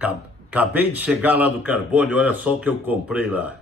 Acabei de chegar lá do Carbone, olha só o que eu comprei lá.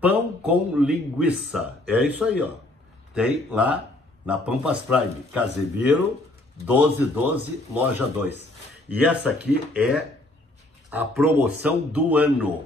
Pão com linguiça. É isso aí, ó. Tem lá na Pampas Prime, Casemiro 1212, loja 2. E essa aqui é a promoção do ano.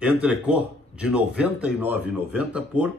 Entrecô de R$ 99,90 por R$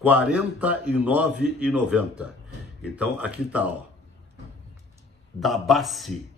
49,90. Então aqui tá, ó. Da Bassi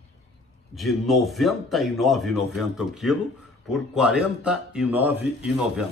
de R$ 99,90 o quilo por R$ 49,90.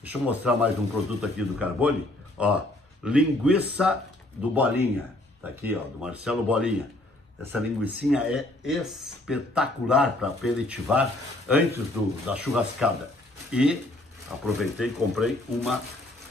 Deixa eu mostrar mais um produto aqui do Carbone. Ó, linguiça do Bolinha. Tá aqui, ó, do Marcelo Bolinha. Essa linguiça é espetacular para aperitivar antes do, da churrascada. E aproveitei e comprei uma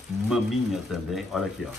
maminha também. Olha aqui, ó.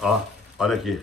Ó, olha aqui.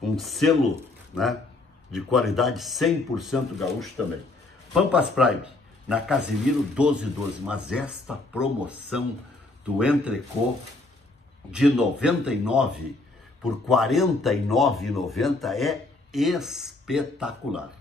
Um selo, né? De qualidade 100% gaúcho também. Pampas Prime, na Casimiro 1212. Mas esta promoção do entrecô de 99 por R$ 49,90 é espetacular.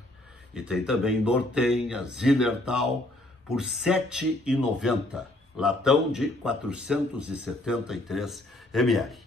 E tem também Nortenha, Zillertal por R$ 7,90. Latão de 473 ml.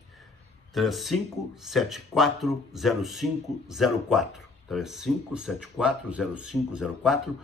35740504. 35740504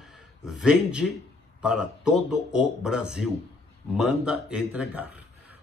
vende para todo o Brasil. Manda entregar.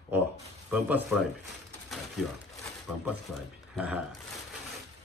Ó, Pampas Prime. Aqui, ó. Pampas Prime.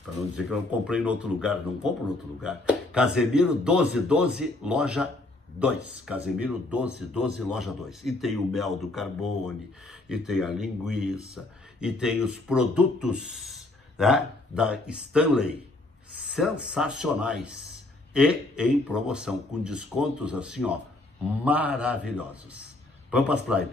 para não dizer que eu não comprei em outro lugar, não compro em outro lugar. Casemiro 1212, loja 2. Casemiro 1212, loja 2. E tem o mel do Carbone, e tem a linguiça, e tem os produtos né, da Stanley, sensacionais e em promoção, com descontos assim, ó, maravilhosos. Pampas Prime,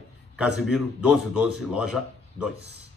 Casimiro 1212, loja 2.